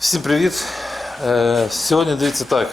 Всім привіт! Е, Сьогодні дивіться так.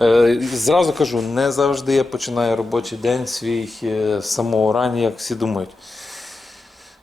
Е, Зразу кажу, не завжди я починаю робочий день свій е, з самого рання, як всі думають.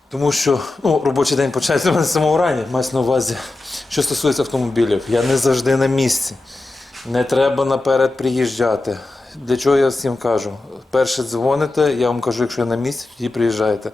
Тому що ну, робочий день починається в мене з самого рання, мається на увазі, що стосується автомобілів. Я не завжди на місці. Не треба наперед приїжджати. Для чого я всім кажу? Перше дзвоните, я вам кажу, якщо я на місці, тоді приїжджайте.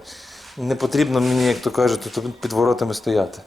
Не потрібно мені, як то кажуть, під воротами стояти.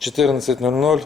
14.00,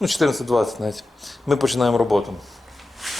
ну 14.20 навіть. Ми починаємо роботу.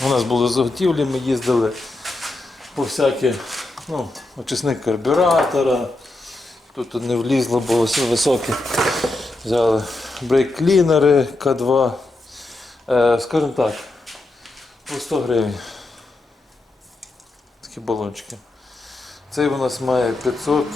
У нас були заготівлі, ми їздили по всякі, ну, очисник карбюратора. Тут не влізло, бо високі. Взяли брейк-клінери К2. Е, скажімо так, по 100 гривень. Такі балончики. Цей у нас має 500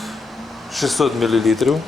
600 мл.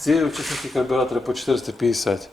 Ці очисники карбюратори по 450.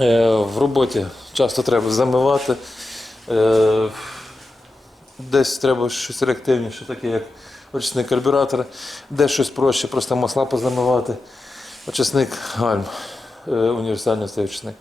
Е, в роботі часто треба замивати. Е, десь треба щось реактивніше, таке як очисник карбюратора, де щось проще, просто масла позамивати. Очисник гальм, е, універсальний цей очисник.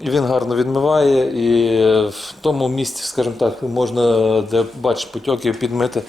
І він гарно відмиває, і в тому місці, скажімо так, можна, де бачиш потьоки, підмити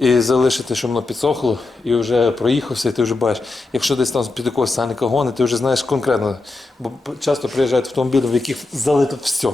і залишити, щоб воно підсохло, і вже проїхався, і ти вже бачиш. Якщо десь там під якогось сальника гони, ти вже знаєш конкретно. Бо часто приїжджають автомобілі, в яких залито все.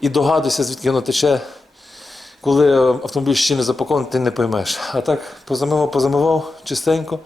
І догадуйся, звідки воно тече. Коли автомобіль ще не запакований, ти не поймеш. А так позамивав, позамивав чистенько,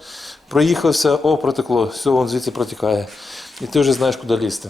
проїхався, о, протекло, все, воно звідси протікає. І ти вже знаєш, куди лізти.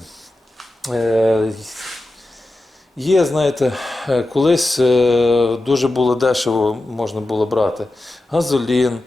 Є, знаєте, е, колись е, дуже було дешево можна було брати газолін,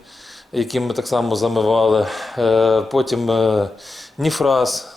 який ми так само замивали. Е, Потім ніфраз.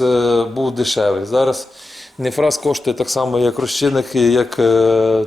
Е, був дешевий. Зараз ніфраз коштує так само, як розчинник, як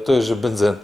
той же бензин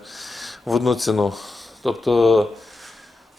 в одну ціну. Тобто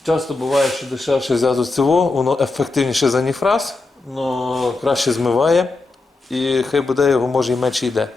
часто буває, що дешевше взяти цього, воно ефективніше за ніфраз, але краще змиває. І хай буде його може і менше йде.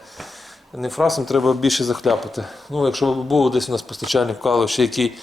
Нефрасом треба більше захляпати. Ну, якщо б був десь у нас постачальник Калуші, який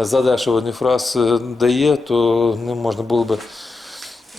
задешево нефрас е, дає, то ним можна було б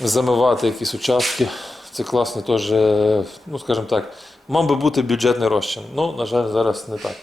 замивати якісь участки. Це класно теж, е, ну скажімо так, мав би бути бюджетний розчин. Ну, на жаль, зараз не так.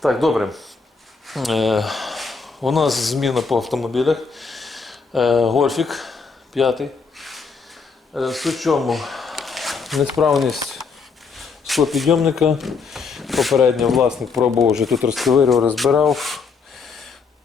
Так, добре. Е, у нас зміна по автомобілях. Е, Гольфік п'ятий. Е, суть чому? Несправність склопідйомника. Попередньо власник пробував вже тут розковирював, розбирав.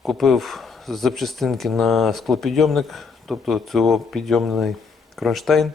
Купив запчастинки на склопідйомник, тобто цього підйомний кронштейн.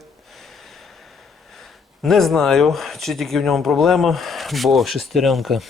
Не знаю, чи тільки в ньому проблема, бо шестеренка,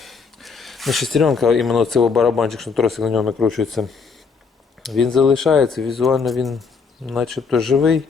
не шестеренка, а іменно цього барабанчик, що тросик на нього накручується. Він залишається, візуально він начебто живий.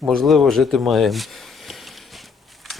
Можливо, жити має.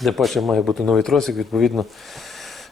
Де паче має бути новий тросик, відповідно,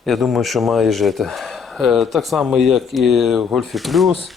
я думаю, що має жити. Е, Так само, як і в Гольфі Плюс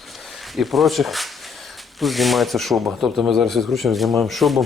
і прочих, тут знімається шуба. Тобто ми зараз відкручуємо, знімаємо шубу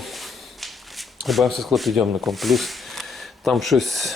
з хлопідйомником. Плюс там щось,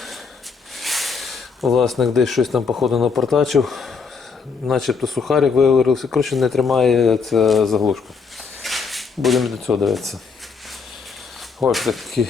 власник десь щось там походу напортачив, начебто сухарик виварився. Коротше, не тримає ця заглушка. Будемо до цього дивитися. Ось такий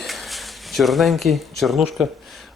чорненький, чорнушка.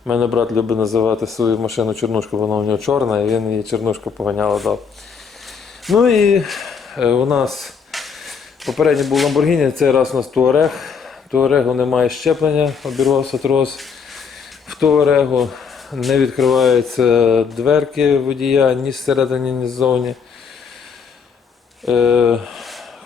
У мене брат любить називати свою машину чорнушка, вона у нього чорна, і він її чорнушка поганяла дав. Ну і е, у нас попередній був Lamborghini, цей раз у нас Touareg. Touareg немає щеплення, обірвався трос. В Touareg не відкриваються дверки водія ні зсередині, ні ззовні. Е,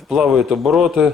плавають обороти.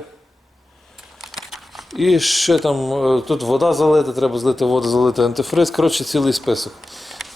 І ще там е, тут вода залита, треба злити воду, залити антифриз. Коротше, цілий список.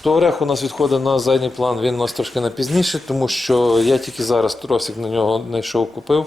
Туарег у нас відходить на задній план, він у нас трошки на пізніше, тому що я тільки зараз тросик на нього знайшов, купив,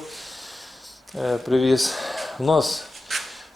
е, привіз. У нас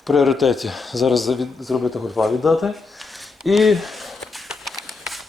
в пріоритеті зараз зробити гольфа віддати. І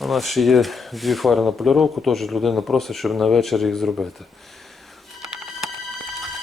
у нас ще є дві фари на поліровку, теж людина просить, щоб на вечір їх зробити.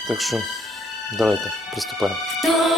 Так що давайте приступаємо.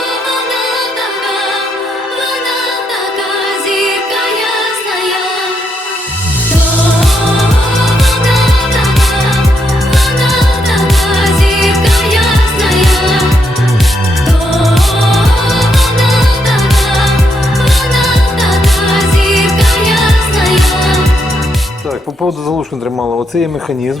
Поводу заглушки тримала. Оце є механізм.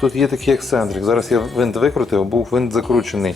Тут є такий ексцентрик. Зараз я винт викрутив, був винт закручений.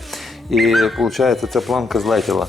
І виходить, ця планка злетіла.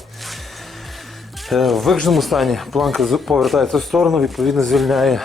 Е, В виключному стані планка повертається в сторону, відповідно звільняє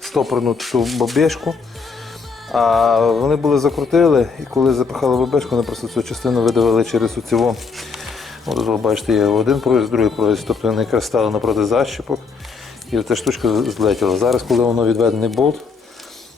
стопорну ту бобешку. А вони були закрутили, і коли запихали бобешку, вони просто цю частину видавили через оцього. От ви бачите, є один проріз, другий проріз, тобто вони якраз стали напроти защіпок. І ця штучка злетіла. Зараз, коли воно відведений болт,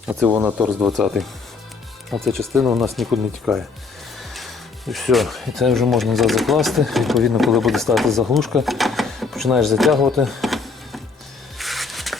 оце воно торс 20 оця частина у нас нікуди не тікає. І все, і це вже можна закласти. Відповідно, коли буде стати заглушка, починаєш затягувати,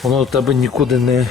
воно до тебе нікуди не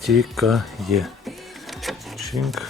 тікає. Чинк,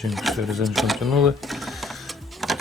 чинк, натягнули.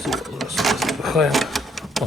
Це зараз запихаємо. О.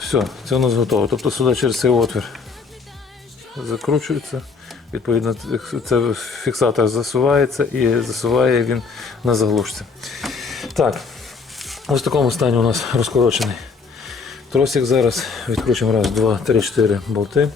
Все, це у нас готово. Тобто сюди через цей отвір закручується. Відповідно, це фіксатор засувається і засуває він на заглушці. Так, ось в такому стані у нас розкорочений тросик. Зараз відкручуємо раз, два, три, чотири болти,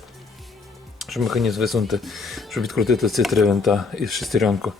щоб механізм висунути, щоб відкрутити ці три винта і шестеренку.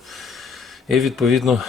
І відповідно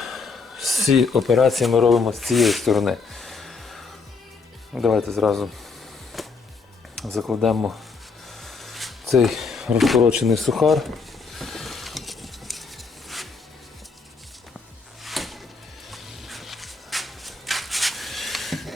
всі операції ми робимо з цієї сторони. Давайте зразу закладемо цей розкорочений сухар.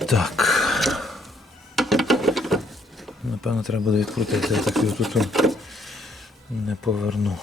Так. Напевно, треба буде відкрутити, я так його тут не поверну.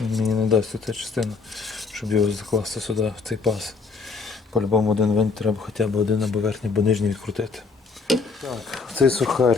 Мені не дасть ця частина, щоб його закласти сюди, в цей паз. По-любому один винт треба хоча б один або верхній, або нижній відкрутити. Так, цей сухар.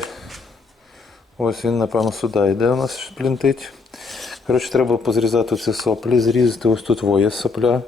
Ось він, напевно, сюди йде у нас плінтить. Коротше, треба позрізати ці соплі, зрізати ось тут воє сопля,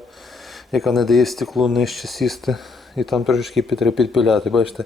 яка не дає стеклу нижче сісти. І там трошечки під- підпиляти, бачите,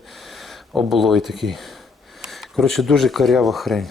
облой такий. Коротше, дуже карява хрень.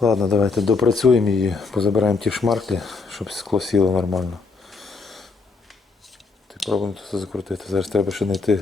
Ладно, давайте допрацюємо її, позабираємо ті шмарклі, щоб скло сіло нормально. Ти пробуємо це закрутити. Зараз треба ще знайти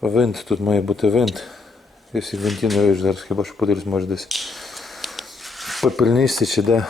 винт. Тут має бути винт. Якщо винтів не вижу, зараз хіба що подивлюсь, може десь в чи де.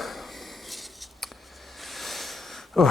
Ой,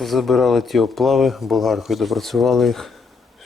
забирали ті оплави, болгаркою допрацювали їх.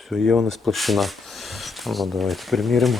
Все, є у нас площина. Ну, давайте приміримо.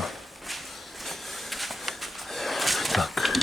Так.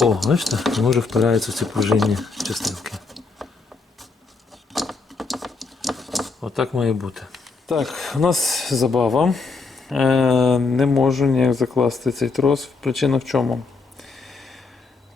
О, бачите, може впираються ці пружинні частинки. Отак має бути. Так, у нас забава. Е, не можу ніяк закласти цей трос. Причина в чому?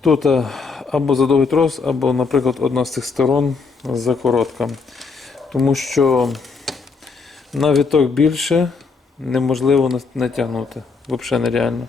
Тут е, або задовгий трос, або, наприклад, одна з цих сторон закоротка. Тому що на віток більше неможливо натягнути. Взагалі нереально.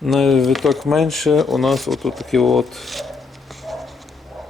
На віток менше у нас отут такий от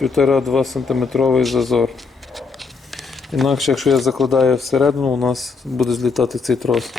1,5-2 см зазор. Інакше, якщо я закладаю всередину, у нас буде злітати цей трос.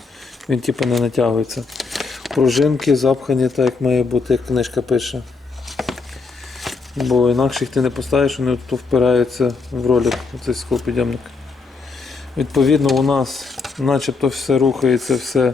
Він типу не натягується. Пружинки запхані так, як має бути, як книжка пише. Бо інакше їх ти не поставиш, вони тут впираються в ролик, оцей склопідйомник. Відповідно, у нас начебто все рухається, все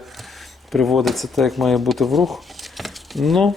приводиться так, як має бути в рух. Ну,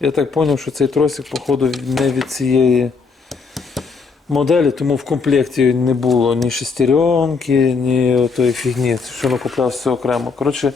я так зрозумів, що цей тросик, походу, не від цієї моделі, тому в комплекті не було ні шестеренки, ні тої фігні, що накупляв все окремо. Коротше,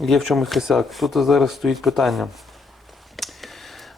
є в чомусь косяк. Тут зараз стоїть питання.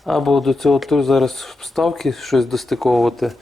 Або до цього тут зараз вставки щось достиковувати.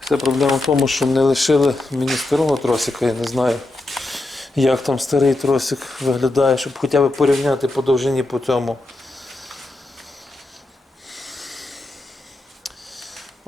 Вся проблема в тому, що не лишили мені старого тросика, я не знаю, як там старий тросик виглядає, щоб хоча б порівняти по довжині по цьому.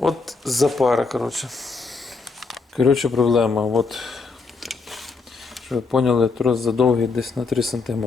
От запара, коротше. Коротше, проблема. От, щоб ви поняли, трос задовгий десь на 3 см.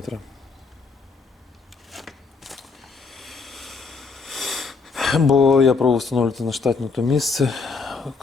Бо я пробував встановлювати на штатне то місце.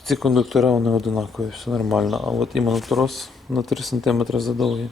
Ці кондуктори вони одинакові, все нормально. А от іменно трос на 3 см задовгий.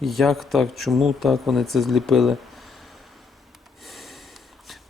Як так, чому так вони це зліпили?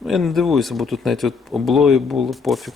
Ну, я не дивуюся, бо тут навіть от облої було, пофіг.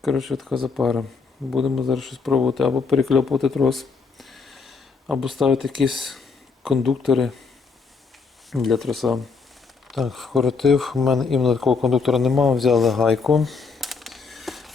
Коротше, така запара. Будемо зараз щось пробувати або перекльопувати трос, або ставити якісь кондуктори для троса. Так, вкоротив. У мене іменно такого кондуктора немає. Взяли гайку.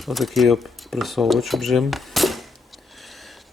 Отакий опресовувач обжим.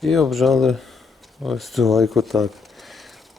І обжали ось цю гайку так.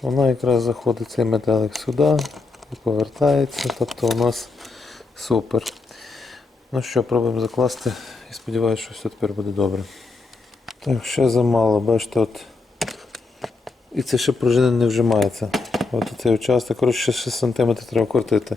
Вона якраз заходить цей металик сюди і повертається. Тобто у нас супер. Ну що, пробуємо закласти і сподіваюся, що все тепер буде добре. Так, ще замало, бачите, от. І це ще пружина не вжимається. От цей участок, коротше, ще 6 см треба крутити.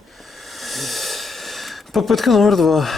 Попитка номер 2.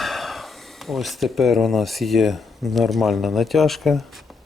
Ось тепер у нас є нормальна натяжка.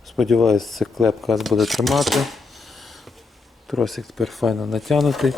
Сподіваюсь, ця клепка буде тримати. Тросик тепер файно натягнутий.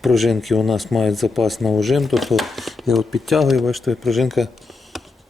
Пружинки у нас мають запас на ужим, тобто я от підтягую, бачите, пружинка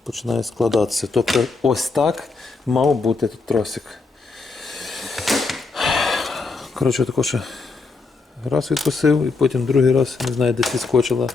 починає складатися. Тобто ось так мав бути тут тросик. Коротше, також раз відкусив і потім другий раз, не знаю, десь відскочила.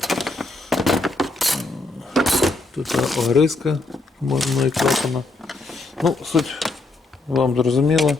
Тут огризка мною клапана. Ну, суть вам зрозуміла.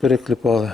Перекліпали.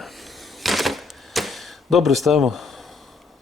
Добре, ставимо.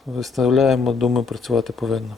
Виставляємо, думаю, працювати повинно.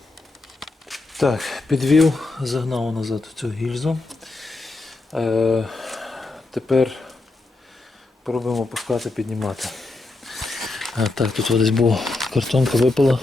Так, підвів, загнав назад цю гільзу. Е, тепер пробуємо пускати, піднімати. А, так, тут десь була картонка випала.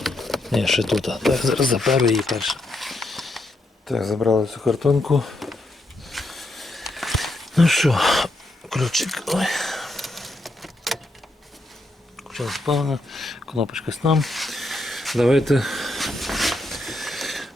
Ні, ще тут. Так, зараз заперу її перше. Так, забрали цю картонку. Ну що, ключик. Ой. Ключа спавна, кнопочка з нам. Давайте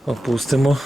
опустимо.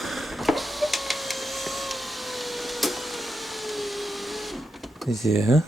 Є.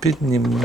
Піднімемо.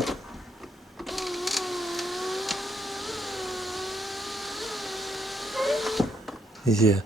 Є.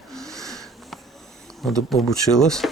Обучилось.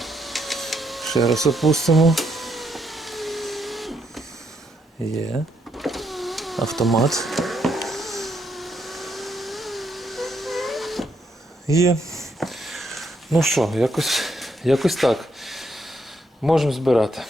Ще раз опустимо. Є. Автомат. Є. Ну що, якось, якось так. Можемо збирати.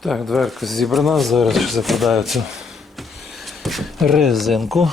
Так, дверка зібрана, зараз закладаю цю резинку.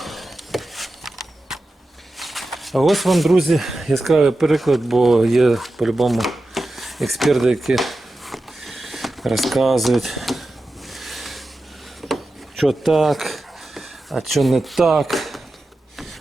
А ось вам, друзі, яскравий приклад, бо є по-любому експерти, які розказують, що так, а що не так.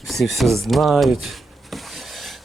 Всі все знають.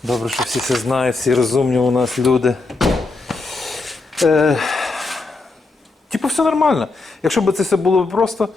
Добре, що всі все знають, всі розумні у нас люди. Е, типу, все нормально. Якщо б це все було б просто,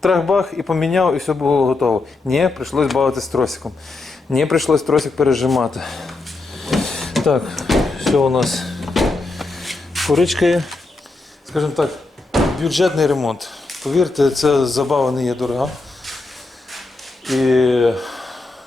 трах-бах і поміняв, і все було готово. Ні, прийшлось бавити з тросиком. Ні, прийшлось тросик пережимати. Так, все у нас куричка є. Скажімо так, бюджетний ремонт. Повірте, це забава не є дорога. І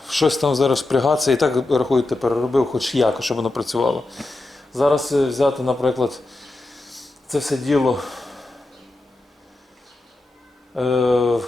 щось там зараз впрягатися, і так рахую, тепер робив хоч якось, щоб воно працювало. Зараз е, взяти, наприклад, це все діло е,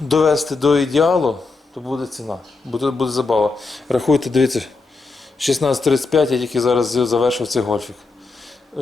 довести до ідеалу, то буде ціна, буде, буде забава. Рахуйте, дивіться, 16.35 я тільки зараз завершив цей гольфік.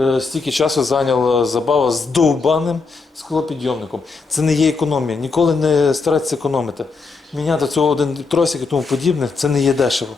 Е, Стільки часу зайняла забава з довбаним склопідйомником. Це не є економія. Ніколи не старайтеся економити. Міняти цього один тросик і тому подібне, це не є дешево.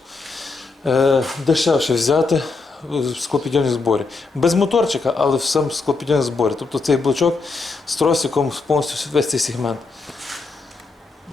Е, дешевше взяти в склопідйомні зборі. Без моторчика, але в сам склопідйомні зборі. Тобто цей блочок з тросиком повністю весь цей сегмент.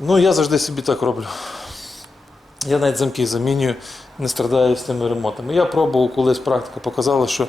Ну, я завжди собі так роблю. Я навіть замки замінюю, не страдаю з тими ремонтами. Я пробував колись практика показала, що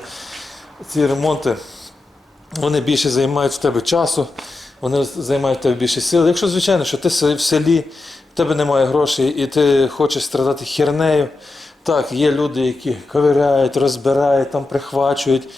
ці ремонти вони більше займають в тебе часу, вони займають в тебе більше сил. Якщо, звичайно, що ти в селі, в тебе немає грошей і ти хочеш страдати хернею. Так, є люди, які ковиряють, розбирають, там прихвачують,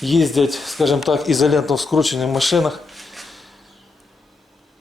їздять, скажімо так, ізолентно в скручених машинах.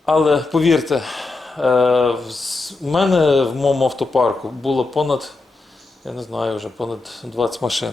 Але повірте, е, в мене в моєму автопарку було понад, я не знаю, вже понад 20 машин.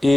І,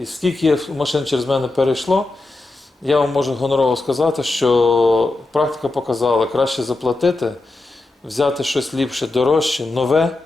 і скільки машин через мене перейшло, я вам можу гонорово сказати, що практика показала, краще заплатити, взяти щось ліпше, дорожче, нове,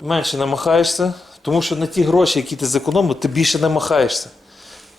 менше намахаєшся, Тому що на ті гроші, які ти зекономив, ти більше не махаєшся.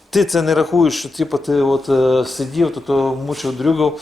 Ти це не рахуєш, що типу, ти от, е, сидів, то, то мучив дрюгав,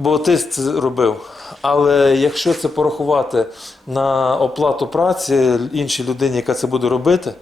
бо робив. Але якщо це порахувати на оплату праці іншій людині, яка це буде робити,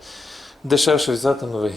дешевше взяти новий.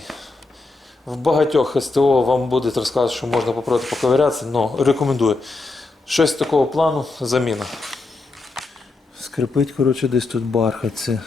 В багатьох СТО вам будуть розказувати, що можна попробувати поковирятися, але рекомендую. Щось такого плану заміна. Скрипить, коротше, десь тут бархат. Це.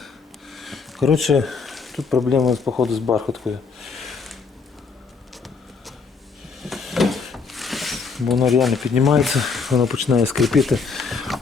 Коротше, тут проблема, походу, з бархаткою. Бо воно реально піднімається, воно починає скрипіти.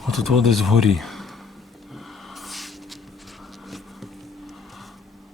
Отут воно десь вгорі.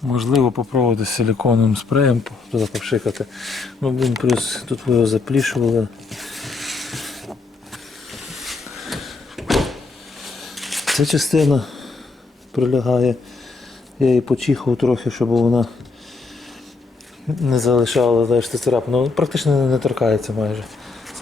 Можливо, попробувати з силіконовим спреєм туди попшикати. Ну, блін, плюс тут ви його заплішували. Ця частина прилягає. Я її почихав трохи, щоб вона не залишала знаєш, царапину. Ну, Практично не торкається майже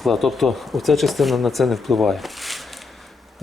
скла. Тобто оця частина на це не впливає.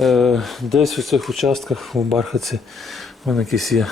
Е, десь у цих участках у бархатці в мене якісь є.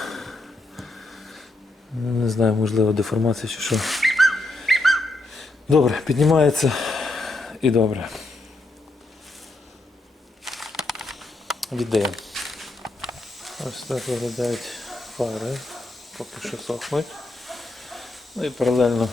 Не знаю, можливо, деформація чи що. Добре, піднімається і добре. Віддаємо. Ось так виглядають фари, поки що сохнуть. Ну і паралельно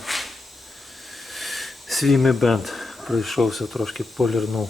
свій ми бенд пройшовся, трошки полірнув.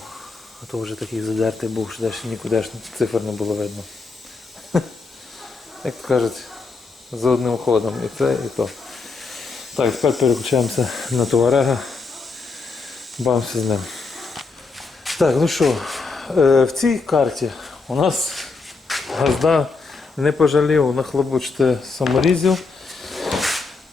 А то вже такий задертий був, що далі нікуди ж цифр не було видно. Як кажуть, за одним ходом і це, і то. Так, тепер переключаємося на Туарега. Бавимося з ним. Так, ну що, е, в цій карті у нас газда не пожалів нахлобучити саморізів.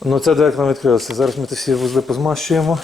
Ну ця дверка нам відкрилася. Зараз ми ті всі вузли позмащуємо.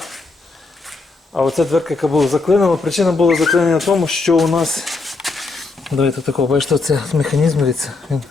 А оця дверка, яка була заклинена, причина була заклинення в тому, що у нас. Давайте такого, бачите, це механізм дивіться, він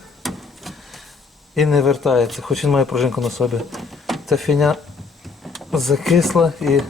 і не вертається, хоч він має пружинку на собі. Ця фіня закисла і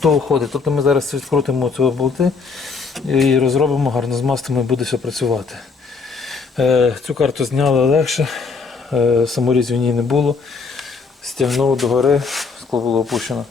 то уходить. Тобто ми зараз відкрутимо цього болти і розробимо гарно, змастимо і буде все працювати. Е, цю карту зняли легше, е, саморізів ній не було. Стягнув догори, скло було опущено.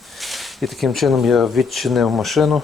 І таким чином я відчинив машину,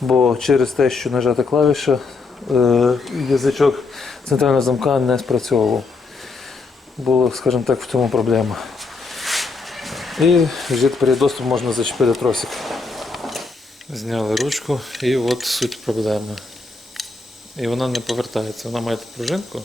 бо через те, що нажата клавіша, е, язичок центрального замка не спрацьовував. Було, скажімо так, в цьому проблема. І перед доступом можна зачепити тросик. Зняли ручку і от суть проблеми. І вона не повертається. Вона має пружинку,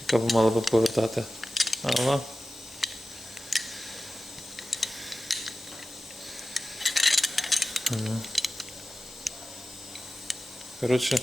яка б мала би повертати. А вона Коротше,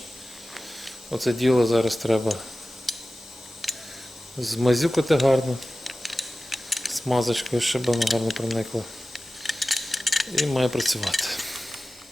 оце діло зараз треба змазюкати гарно, смазочкою, щоб воно гарно проникло. І має працювати.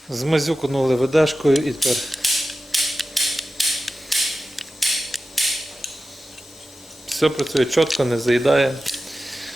Змазюкнули ведешкою і тепер все працює чітко, не заїдає.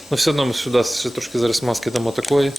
Ну все одно ми сюди ще трошки зараз маски дамо такої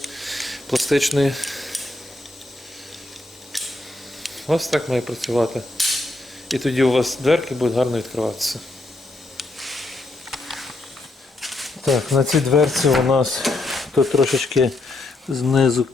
пластичної. Ось так має працювати. І тоді у вас дверки будуть гарно відкриватися. Так, на цій дверці у нас тут трошечки знизу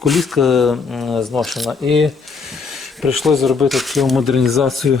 коліска зношена і прийшлося зробити таку модернізацію,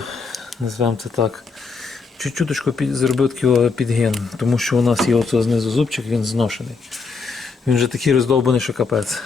називаємо це так. Чуть-чуточку під, такий підгін, тому що у нас є оце знизу зубчик, він зношений. Він вже такий роздовбаний, що капець.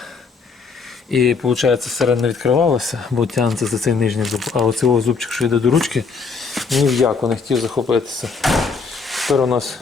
І виходить, серед не відкривалося, бо тягнеться за цей нижній зуб. А ось зубчик, що йде до ручки, ні в яку не хотів захопитися. Тепер у нас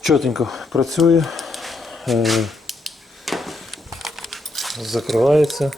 чотенько працює, е, закривається.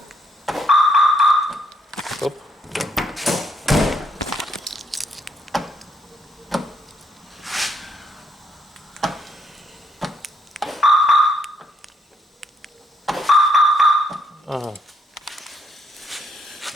Оп. Ага.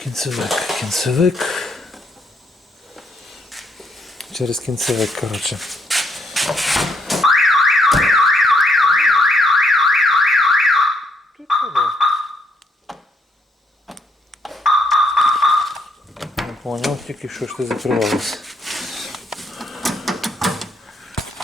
Кінцевик, кінцевик. Через кінцевик, коротше. Не поняв, тільки що ж ти закривалося.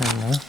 Ага.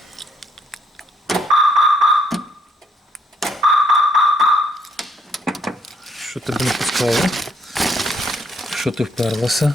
Що тебе не пускає? Що ти вперлася?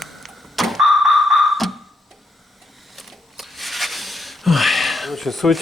Суть.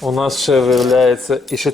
У нас ще виявляється і ще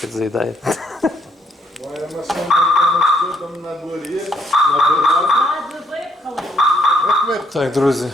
підзаїдає. Там на дворі, Так, друзі,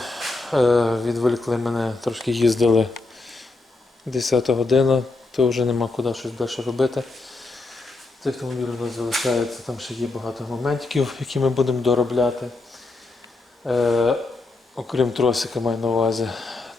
е, відволікли мене, трошки їздили 10 година, то вже нема куди щось далі робити. Цей автомобіль у нас залишається, там ще є багато моментів, які ми будемо доробляти. Е, окрім тросика маю на увазі.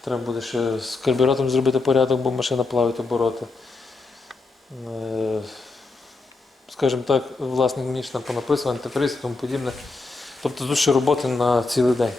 Треба буде ще з карбюратором зробити порядок, бо машина плавить обороти. Е, скажімо так, власник ніж там понаписував, антифриз і тому подібне. Тобто тут роботи на цілий день.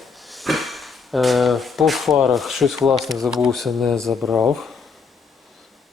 Е, по фарах щось власник забувся, не забрав.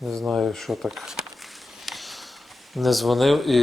Не знаю, що так. Не дзвонив і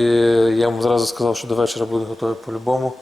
я йому зразу сказав, що до вечора буде готовий по-любому.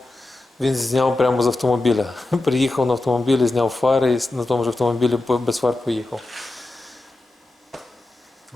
Він зняв прямо з автомобіля. Приїхав на автомобілі, зняв фари і на тому ж автомобілі без фар поїхав.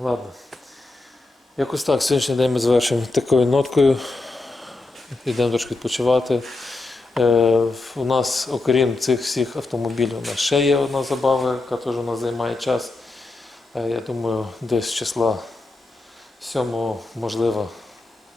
Ладно. Якось так, сьогоднішній день ми завершуємо такою ноткою. Йдемо трошки відпочивати. Е, у нас, окрім цих всіх автомобілів, у нас ще є одна забава, яка теж у нас займає час. Е, я думаю, десь числа 7, можливо,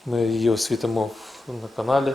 ми її освітимо на каналі.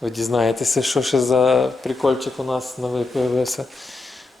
Ви дізнаєтеся, що ще за прикольчик у нас новий появився.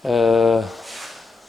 Е,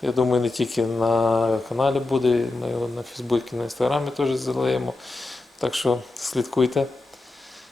я думаю, не тільки на каналі буде, ми його на Фейсбуці, на Інстаграмі теж залиємо. Так що слідкуйте.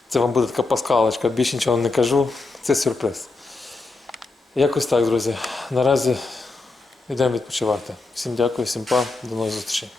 Це вам буде така паскалочка, більше нічого не кажу. Це сюрприз. Якось так, друзі. Наразі йдемо відпочивати. Всім дякую, всім па, до нових зустрічей.